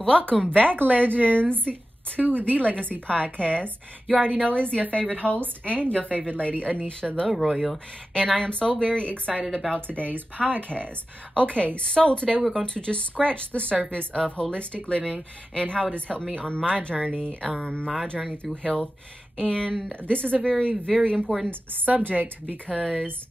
Welcome back, legends, to the Legacy Podcast. You already know is your favorite host and your favorite lady, Anisha the Royal. And I am so very excited about today's podcast. Okay, so today we're going to just scratch the surface of holistic living and how it has helped me on my journey, um, my journey through health. And this is a very, very important subject because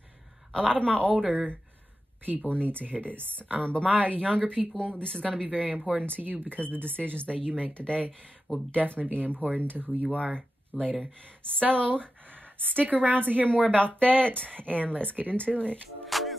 a lot of my older people need to hear this. Um, but my younger people, this is going to be very important to you because the decisions that you make today will definitely be important to who you are later. So stick around to hear more about that and let's get into it.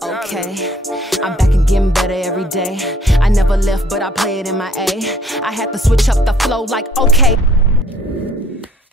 Okay, I'm back and getting better every day. I never left, but I play it in my A. I had to switch up the flow like, okay.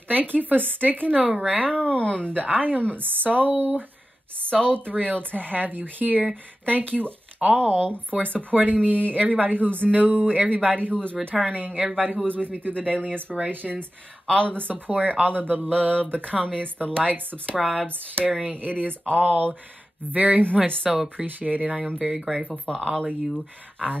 Thank you for sticking around. I am so so thrilled to have you here. Thank you all for supporting me. Everybody who's new, everybody who is returning, everybody who is with me through the daily inspirations, all of the support, all of the love, the comments, the likes, subscribes, sharing. It is all very much so appreciated. I am very grateful for all of you. I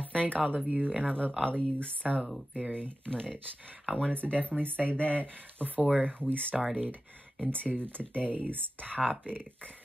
thank all of you and I love all of you so very much. I wanted to definitely say that before we started into today's topic.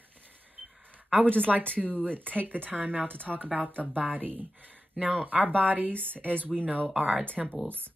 I would just like to take the time out to talk about the body. Now, our bodies, as we know, are our temples.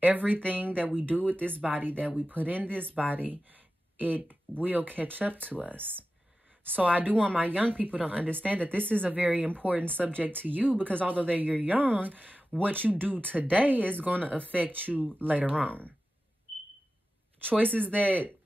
Everything that we do with this body, that we put in this body, it will catch up to us. So I do want my young people to understand that this is a very important subject to you because although they're you're young, what you do today is going to affect you later on. Choices that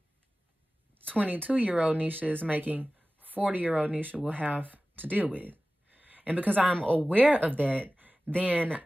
22 year old Nisha is making 40 year old Nisha will have to deal with. And because I'm aware of that, then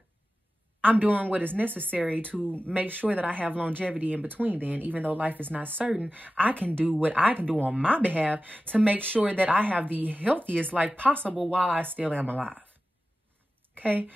I'm doing what is necessary to make sure that I have longevity in between then, even though life is not certain, I can do what I can do on my behalf to make sure that I have the healthiest life possible while I still am alive. Okay.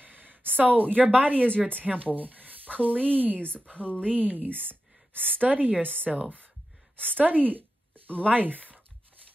So your body is your temple. Please, please study yourself. Study life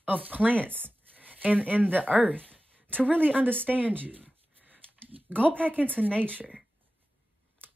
of plants and in the earth to really understand you. Go back into nature.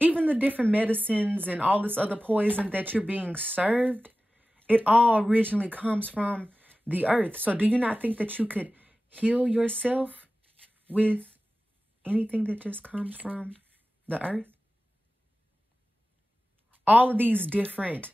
Even the different medicines and all this other poison that you're being served, it all originally comes from the earth. So do you not think that you could heal yourself with anything that just comes from the earth? All of these different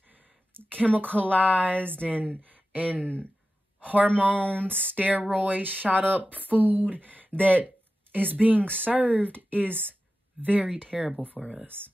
chemicalized and and hormones, steroids, shot up food that is being served is very terrible for us.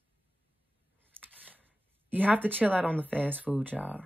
You have to chill out on the fast food, y'all.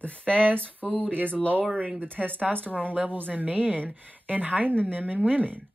The fast food is lowering the testosterone levels in men and heightening them in women.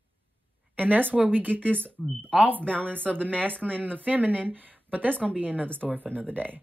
And that's where we get this off balance of the masculine and the feminine. But that's going to be another story for another day.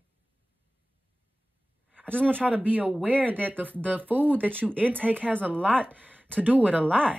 I just want y'all to be aware that the, the food that you intake has a lot to do with a lot.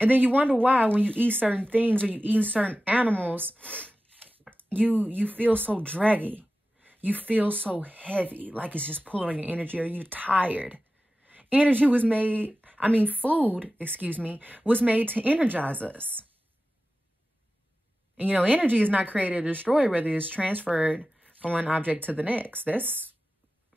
And then you wonder why when you eat certain things or you eat certain animals, you you feel so draggy. You feel so heavy, like it's just pulling on your energy or you're tired. Energy was made, I mean food, excuse me, was made to energize us. And you know, energy is not created or destroyed, whether it's transferred from one object to the next. That's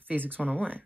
Physics 101.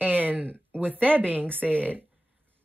And with that being said,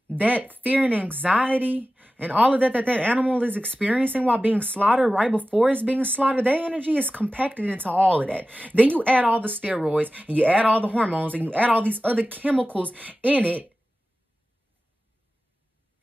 that fear and anxiety and all of that that that animal is experiencing while being slaughtered right before it's being slaughtered, that energy is compacted into all of that. Then you add all the steroids and you add all the hormones and you add all these other chemicals in it.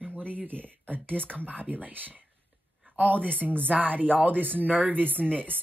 And what do you get? A discombobulation. All this anxiety, all this nervousness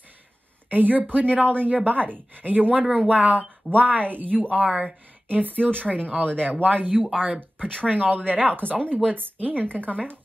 and you're putting it all in your body and you're wondering why why you are infiltrating all of that why you are portraying all of that out because only what's in can come out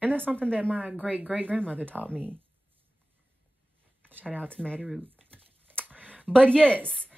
and that's something that my great great grandmother taught me shout out to maddie root but yes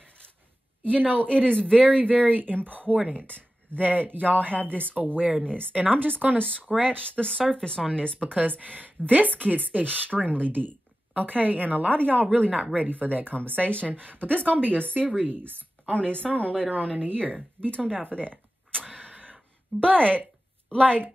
you know it is very very important that y'all have this awareness. And I'm just going to scratch the surface on this because this gets extremely deep. Okay, and a lot of y'all really not ready for that conversation, but this going to be a series on its own later on in the year. Be tuned out for that. But like,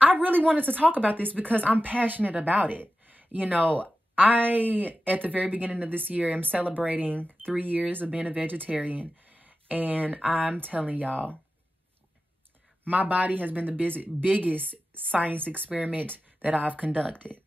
I really wanted to talk about this because I'm passionate about it. You know, I, at the very beginning of this year, am celebrating three years of being a vegetarian. And I'm telling y'all, my body has been the busy, biggest science experiment that I've conducted.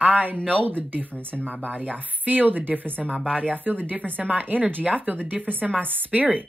I know the difference in my body. I feel the difference in my body. I feel the difference in my energy. I feel the difference in my spirit.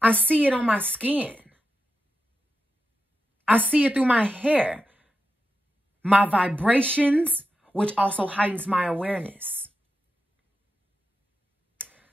I see it on my skin. I see it through my hair, my vibrations, which also heightens my awareness.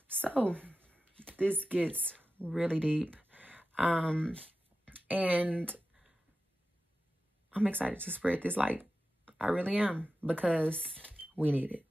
So this gets really deep. Um, and I'm excited to spread this light. I really am because we need it.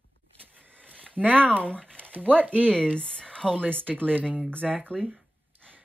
Now, what is holistic living exactly?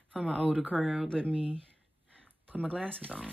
For my older crowd, let me put my glasses on.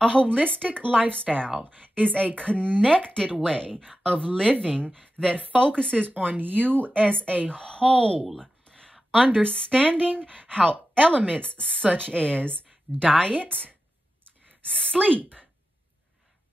A holistic lifestyle is a connected way of living that focuses on you as a whole, understanding how elements such as diet, sleep,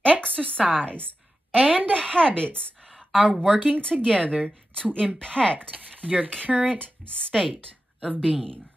exercise, and habits are working together to impact your current state of being.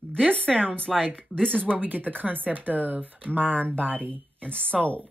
This sounds like this is where we get the concept of mind, body, and soul.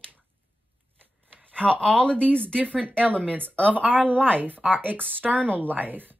How all of these different elements of our life, our external life,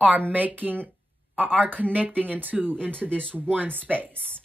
are making are connecting into into this one space.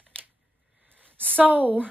So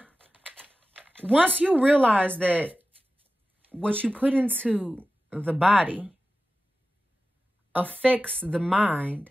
once you realize that what you put into the body affects the mind,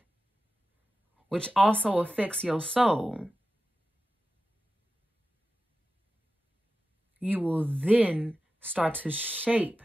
which also affects your soul, you will then start to shape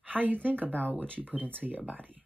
how you think about what you put into your body.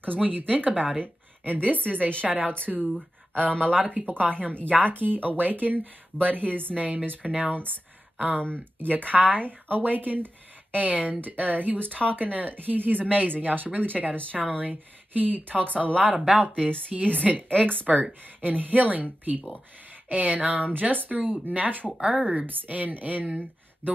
Because when you think about it, and this is a shout out to, um, a lot of people call him Yahki Awakened, but his name is pronounced um, Yakai Awakened. And uh, he was talking to, he, he's amazing. Y'all should really check out his channel. He talks a lot about this. He is an expert in healing people. And um, just through natural herbs and, and the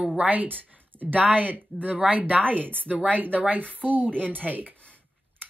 right diet, the right diets, the right, the right food intake.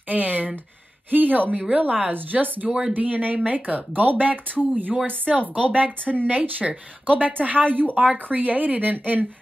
And he helped me realize just your DNA makeup. Go back to yourself. Go back to nature. Go back to how you are created. And, and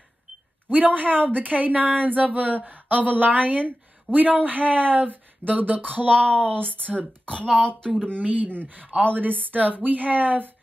we don't have the canines of a, of a lion. We don't have the, the claws to claw through the meat and all of this stuff. We have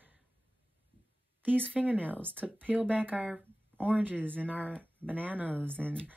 these fingernails to peel back our oranges and our bananas and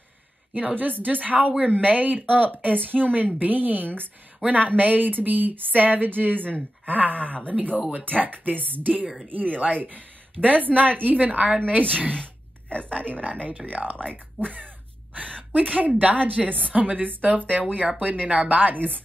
you know, just, just how we're made up as human beings. We're not made to be savages and, ah, let me go attack this deer and eat it. Like, that's not even our nature. that's not even our nature, y'all. Like, we can't digest some of this stuff that we are putting in our bodies.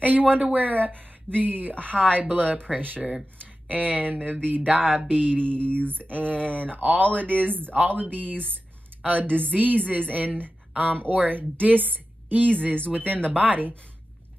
And you wonder where the high blood pressure and the diabetes and all of this, all of these uh, diseases and um, or diseases within the body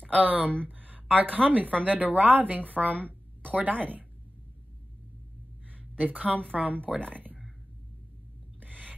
um, are coming from. They're deriving from poor dieting. They've come from poor dieting.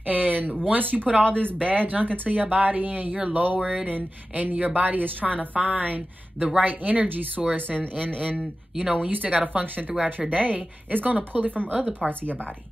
And once you put all this bad junk into your body and you're lowered and, and your body is trying to find the right energy source and, and, and, you know, when you still got to function throughout your day, it's going to pull it from other parts of your body.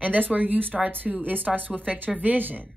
And that's where you start to, it starts to affect your vision.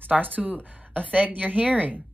Starts to affect your hearing.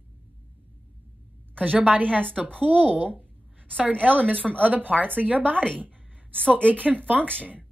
Because your body has to pull certain elements from other parts of your body so it can function.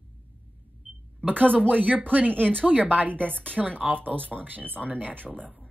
Because of what you're putting into your body that's killing off those functions on a natural level.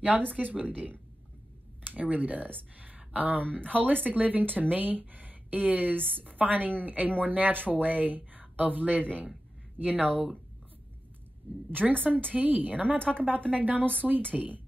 Y'all, this gets really deep. It really does. Um, holistic living to me is finding a more natural way of living. You know, drink some tea. And I'm not talking about the McDonald's sweet tea.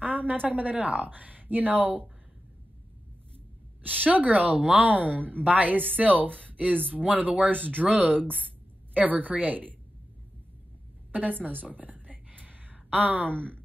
I'm not talking about that at all. You know, sugar alone by itself is one of the worst drugs ever created. But that's another story for another day. Um,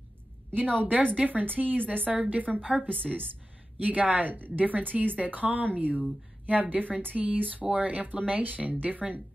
you know, there's different teas that serve different purposes. You got different teas that calm you. You have different teas for inflammation, different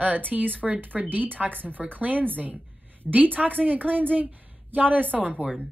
uh, teas for, for detoxing, for cleansing. Detoxing and cleansing, y'all, that's so important.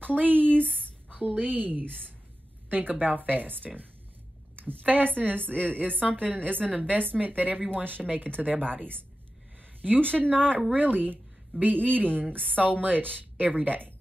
Please, please think about fasting. Fasting is, is, is something, is an investment that everyone should make into their bodies. You should not really be eating so much every day.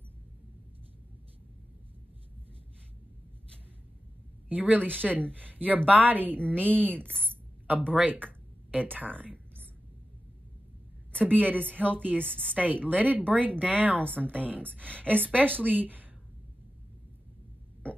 You really shouldn't. Your body needs a break at times to be at its healthiest state. Let it break down some things, especially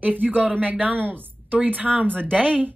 if you go to McDonald's three times a day.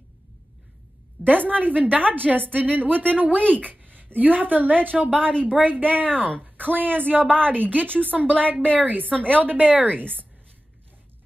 That's not even digested in, within a week. You have to let your body break down, cleanse your body, get you some blackberries, some elderberries,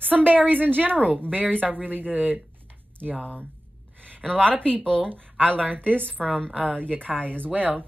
some berries in general. Berries are really good, y'all. And a lot of people, I learned this from uh, Yakai as well.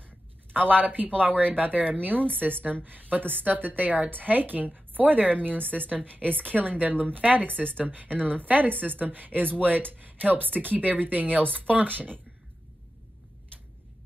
A lot of people are worried about their immune system, but the stuff that they are taking for their immune system is killing their lymphatic system. And the lymphatic system is what helps to keep everything else functioning.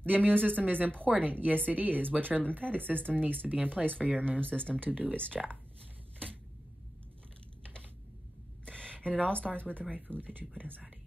The immune system is important. Yes, it is. But your lymphatic system needs to be in place for your immune system to do its job. And it all starts with the right food that you put inside of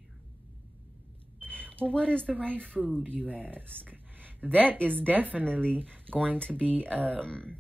you. Well, what is the right food, you ask? That is definitely going to be um,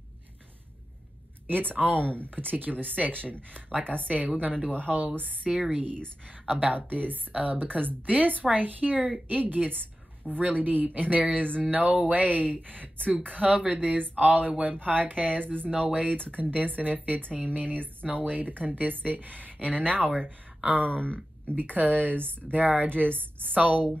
its own particular section. Like I said, we're going to do a whole series about this uh, because this right here, it gets really deep and there is no way to cover this all in one podcast. There's no way to condense it in 15 minutes. There's no way to condense it in an hour. Um because there are just so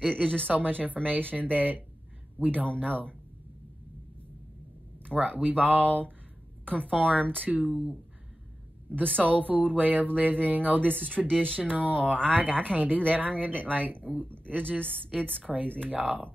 it, it's just so much information that we don't know. Right we've all conformed to the soul food way of living. Oh, this is traditional, or I, I can't do that. I'm like it's just it's crazy, y'all.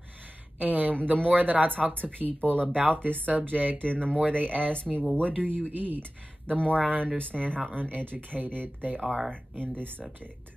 And the more that I talk to people about this subject, and the more they ask me, well, what do you eat? The more I understand how uneducated they are in this subject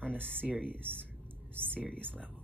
on a serious, serious level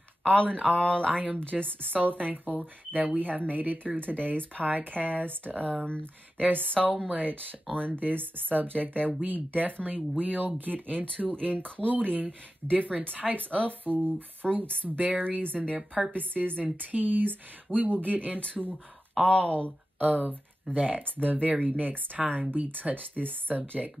all in all, I am just so thankful that we have made it through today's podcast. Um, there's so much on this subject that we definitely will get into, including different types of food, fruits, berries, and their purposes, and teas. We will get into all of that the very next time we touch this subject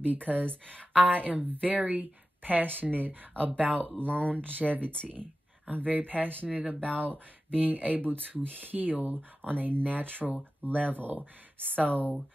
because I am very passionate about longevity. I'm very passionate about being able to heal on a natural level. So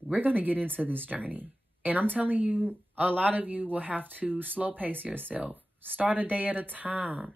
we're going to get into this journey. And I'm telling you, a lot of you will have to slow pace yourself. Start a day at a time.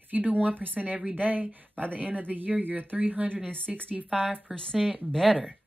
If you do 1% every day, by the end of the year, you're 365% better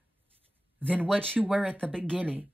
than what you were at the beginning.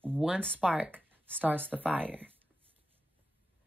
One spark starts the fire.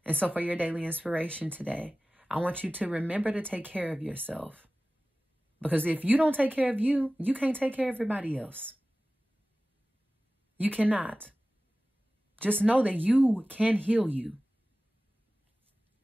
And so, for your daily inspiration today, I want you to remember to take care of yourself. Because if you don't take care of you, you can't take care of everybody else. You cannot. Just know that you can heal you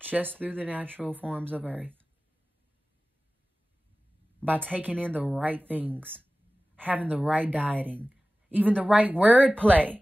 just through the natural forms of earth. By taking in the right things, having the right dieting, even the right word play.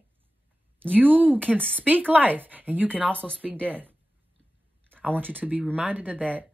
You can speak life and you can also speak death. I want you to be reminded of that.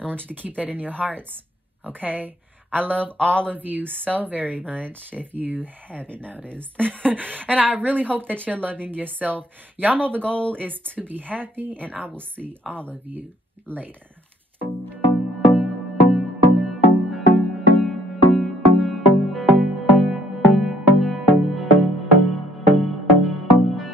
I want you to keep that in your hearts. Okay. I love all of you so very much if you haven't noticed. and I really hope that you're loving yourself. Y'all know the goal is to be happy, and I will see all of you later.